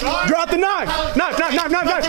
Drop the knife! Knife, knife, knife, knife, knife!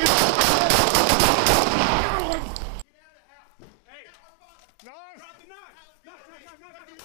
Drop the knife! Knife, knife, knife, knife!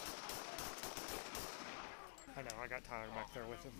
I know, I got Tyler back there with him.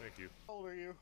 Thank you. How old are you?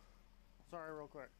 Sorry, real quick.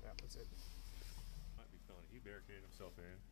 Yeah, that's it. Might be funny. He barricaded himself in.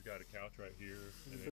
He's got a couch right here. And then,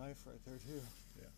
Knife right there too. yeah.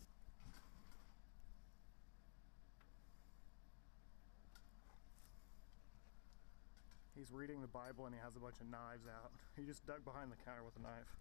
He's reading the Bible and he has a bunch of knives out. He just ducked behind the counter with a knife.